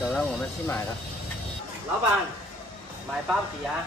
走了，我们去买了。老板，买包子啊？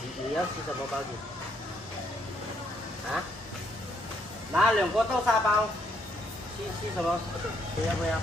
你你要吃什么包子？啊？拿两个豆沙包。吃吃什么？不要不要？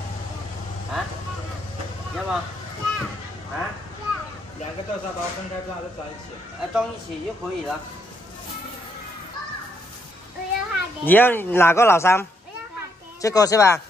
啊？要吗？啊？两个豆沙包分开装还是装一起？呃，装一起就可以了。我要好的。你要哪个老三？我要好的。这个是吧？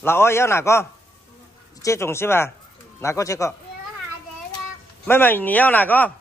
老二要哪个？这种是吧？哪个这个？我要好的了。妹妹，你要哪个？我好的了。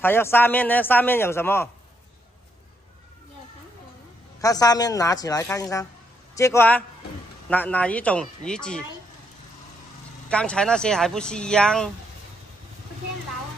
还要下面呢？下面有什么？有什么？看上面拿起来看一下，这个啊，哪哪一种鱼子？刚才那些还不是一样？不见老啊。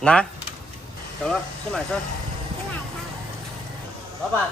拿，走了，去买菜。去买菜。老板，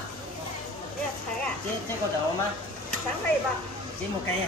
要菜啊？这这个走了吗？ 三块一包，这么贵呀？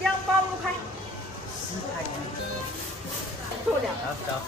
两包五块，十块钱。够了。好，走。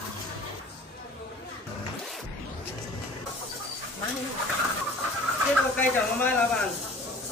这个该怎么卖，老板？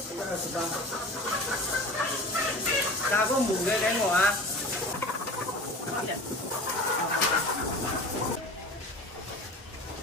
这个二十个母的给我啊。慢点。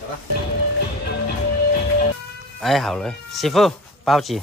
走吧。哎，好了，师傅，包子。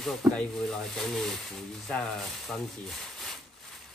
又买了一个鸡回来给你补一下身体。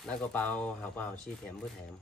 那个包好不好吃，甜不甜？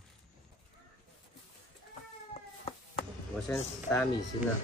我先撒米心了。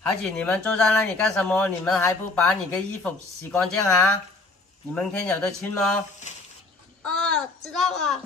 孩子，你们坐在那里干什么？你们还不把你的衣服洗干净啊？ 你明天有得吃吗？哦，知道了。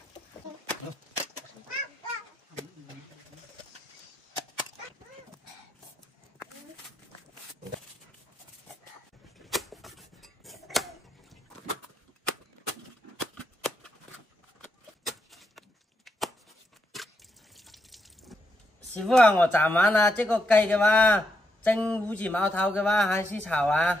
师傅啊，我炸完啦，这个鸡嘅話蒸五指毛桃嘅話還是炒啊？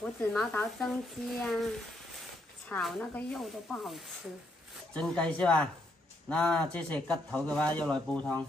五指毛桃蒸鸡啊，炒那个肉都不好吃。蒸雞是吧？那這些骨頭嘅話要來煲湯。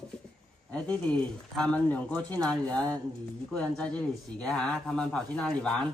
哎，弟弟，他們兩個去哪裡了？你一個人在這裡洗嘅哈？他們跑去哪裡玩？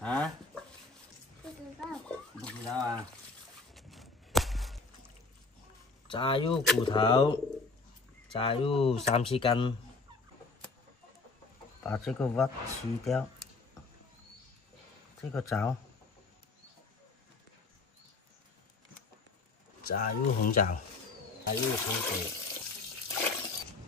啊？不知道。不知道啊。炸肉骨頭。炸肉三四根，把这个挖去掉，这个枣，炸肉红枣，炸肉红薯，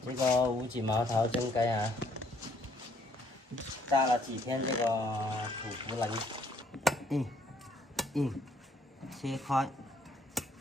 这个五子毛桃蒸鸡啊，炸了几天这个土茯苓，嗯嗯，切块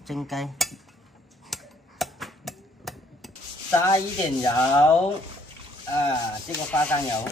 蒸鸡。加一点油， 啊，这个花生油，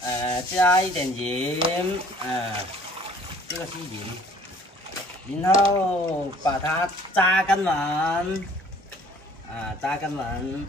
呃，加一点盐，啊，这个是盐，然后把它炸干完，啊，炸干完，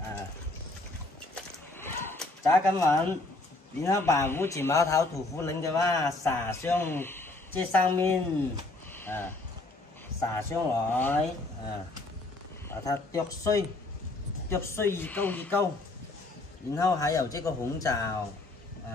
啊，炸干完，然后把五指毛桃、土茯苓的话撒上这上面，啊，撒上来，啊。把它剁碎，剁碎一勾一勾，然后还有这个红枣，啊，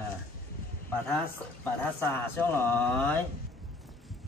把它把它撒上来，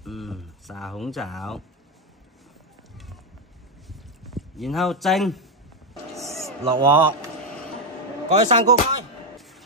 嗯，撒红枣，然后蒸，落镬，盖上个盖。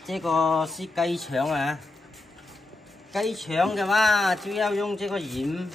这个是鸡肠啊，鸡肠嘅话就要用这个盐，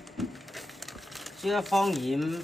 就要放盐。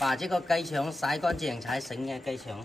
把这个鸡肠洗干净才行嘅鸡肠。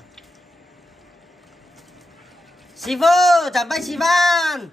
师傅，准备吃饭。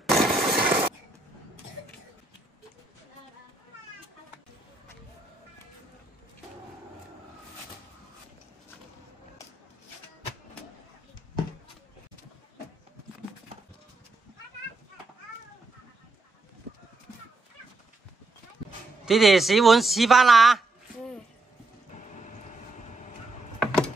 弟弟洗碗吃饭啦！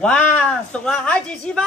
哇，熟啦，孩子吃饭。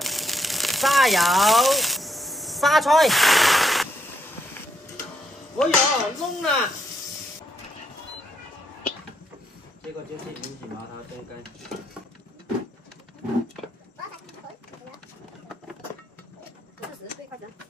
沙油、沙菜。哎呦，燶啦！这个就是云锦毛桃蒸羹。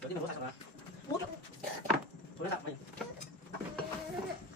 有啲咪好晒啦。好啦，喂。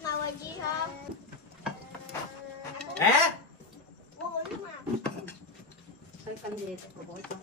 那我机场，哎， 깐데 먹어 있어.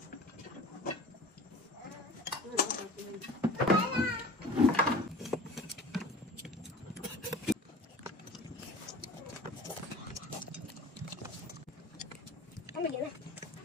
엄마 얘네.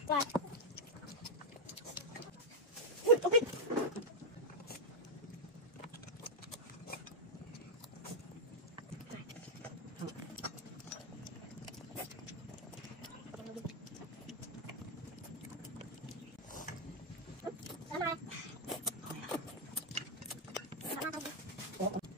와.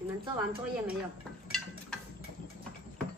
你们做完作业没有？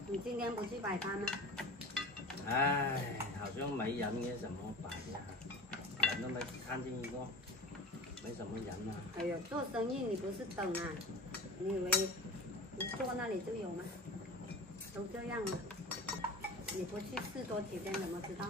你今天不去摆摊吗？哎，好像没人也，怎么摆呀？人都没看见一个，没什么人啊。哎呦，做生意你不是等啊？你以为你坐那里就有吗？都这样了，你不去试多几天怎么知道？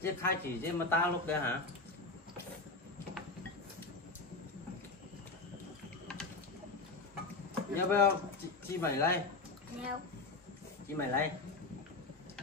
即係開住這麼大碌嘅嚇。要 nhớ phải không? Chị, chị mày đây nhớ. Chị mày đây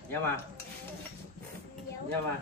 nhớ mà. Nhớ. Mà.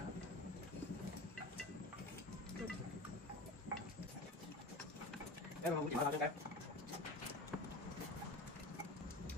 Em không có chịu đâu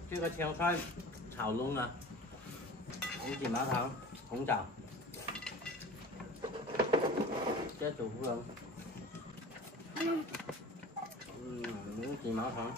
chứ cái treo thôi. Thảo luôn à không chỉ má thảo không chào. Chết chủ luôn ừ, chị máu thảo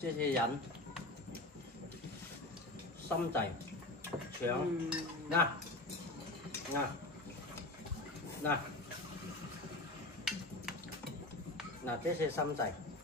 这些人，心仔，腸，嗯，嗱，嗱，嗱，嗱，這些心仔，嗯